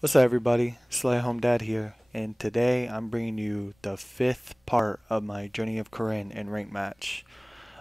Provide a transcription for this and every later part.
What's up everybody, Slay Home Dad here, and today I'm bringing you the fifth part of my Journey of Karin in rank match.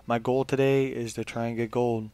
My goal today is to try and get gold,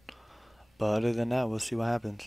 but other than that, we'll see what happens.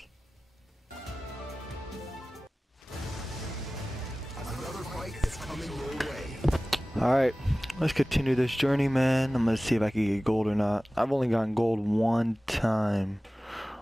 Alright, let's continue this journey man. I'm gonna see if I can get gold or not. I've only gotten gold one time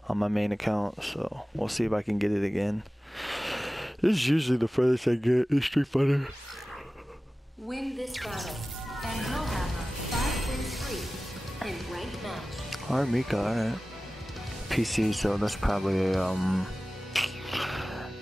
on my main account, so we'll see if I can get it again. This is usually the furthest I get in Street Fighter. Win this battle, and you'll have a five-win streak in ranked match. Alright, Mika, alright. PC, so that's probably a, um,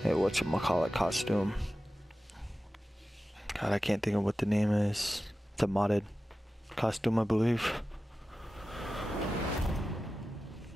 a whatchamacallit costume. God, I can't think of what the name is. It's a modded costume, I believe.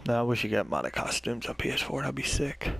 Now, I wish you got modded costumes on PS4, that'd be sick.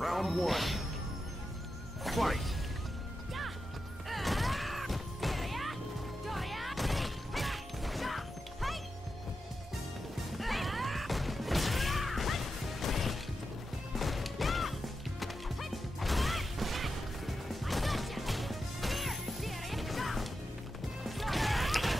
Round one. Fight!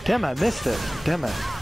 Damn, I missed it. Damn it.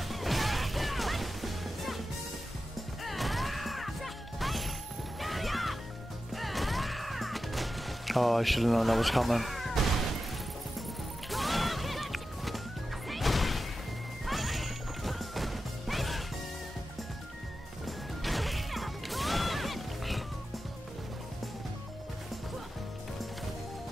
Oh, I should have known that was coming.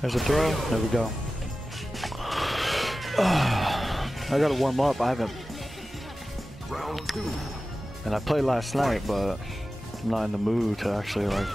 There's a throw. There we go. I gotta warm up. I haven't. Round two. And I played last night, but I'm not in the mood to actually like.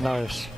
Nice.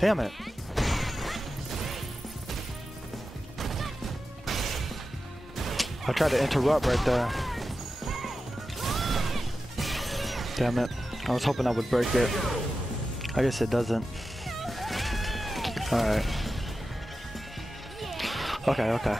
Damn it. I tried to interrupt right there. Damn it. I was hoping I would break it. I guess it doesn't. Alright. Okay, okay.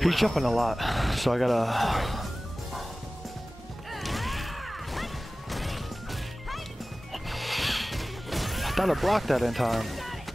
He's jumping a lot, so I gotta... I blocked that in time.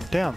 Damn.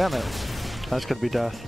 Damn it. That's gonna be death.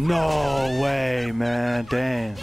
No way, man. Dang.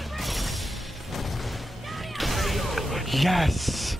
Yes.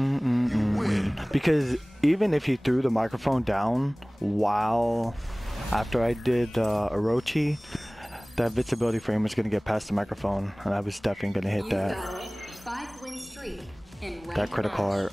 Mm -mm -mm. Because even if he threw the microphone down while after I did uh, Orochi, that visibility frame was gonna get past the microphone, and I was definitely gonna hit You that five-win in that critical match. art.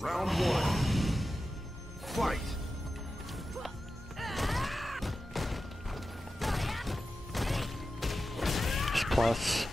Round one. Fight! Plus.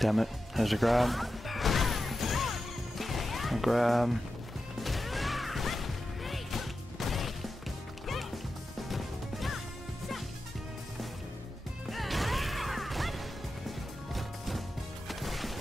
Damn it. There's a grab. A grab.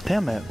Damn it.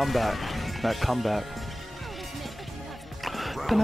Comeback. That comeback. KO.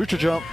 Neutral jump.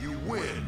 You win.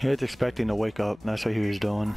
He was expecting to wake up. And that's what he was doing.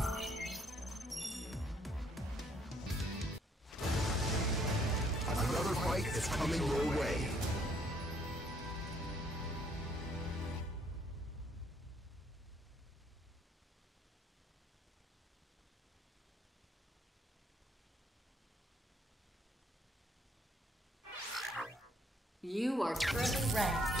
You are currently ranked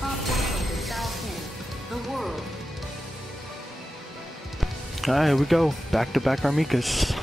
top one of the South End, the world. Alright, here we go. Back to back R. Mikas.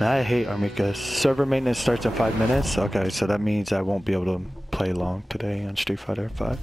I hate R. Mikas. Server maintenance starts in five minutes. Okay, so that means I won't be able to play long today on Street Fighter 5.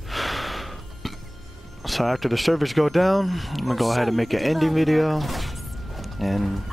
So after the servers go down, I'm gonna go ahead and make an ending video and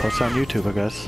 post on YouTube, I guess.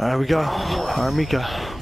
Alright, we go. R. Mika.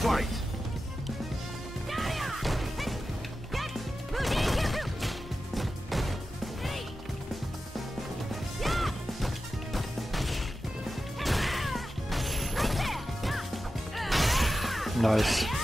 Fight. Nice.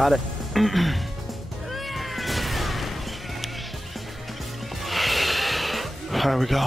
Got it. Here we go.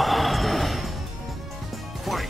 Fight.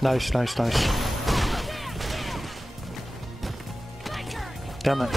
Nice, nice, nice. Damn it.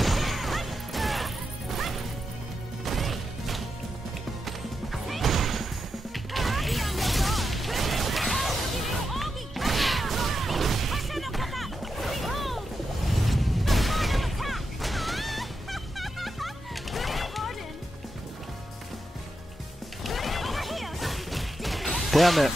Damn it.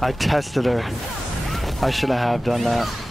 I tested her. I shouldn't have done that.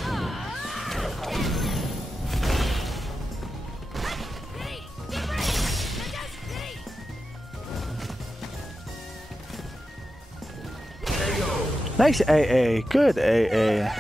Nice AA. Good AA.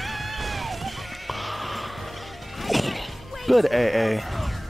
Good AA.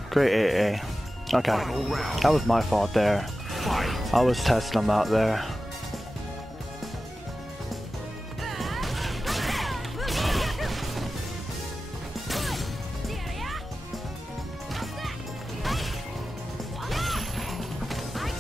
Great AA. Okay. That was my fault there. I was testing them out there.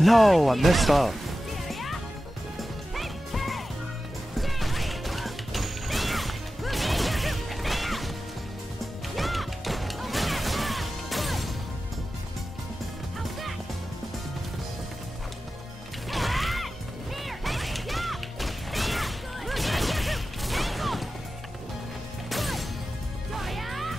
No, I messed up.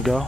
Go.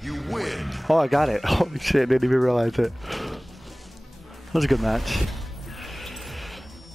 You win. Oh, I got it. Holy shit, didn't even realize it. That was a good match.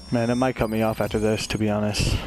Man, it might cut me off after this, to be honest.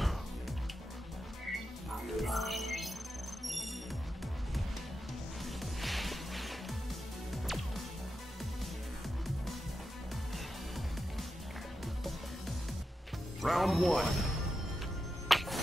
Round one.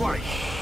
Fight.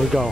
Here we go.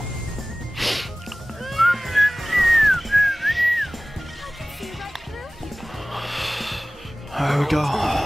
Here we go.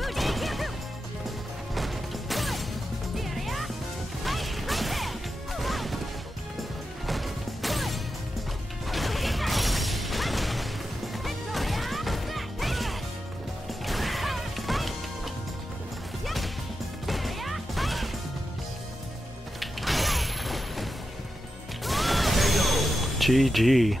GG.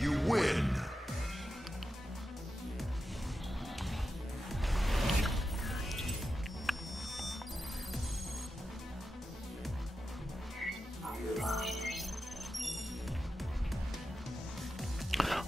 You win.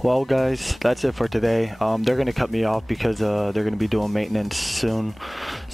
Well, guys, that's it for today. Um, they're gonna cut me off because uh, they're gonna be doing maintenance soon.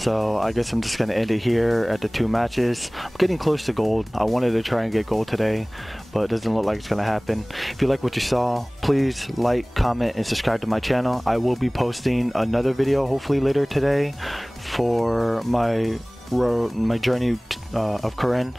So I guess I'm just gonna end it here at the two matches. I'm getting close to gold. I wanted to try and get gold today, but it doesn't look like it's gonna happen. If you like what you saw, please like, comment, and subscribe to my channel. I will be posting another video hopefully later today for my road, my journey uh, of Karin.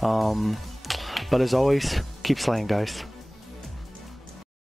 Um, but as always, keep slaying, guys.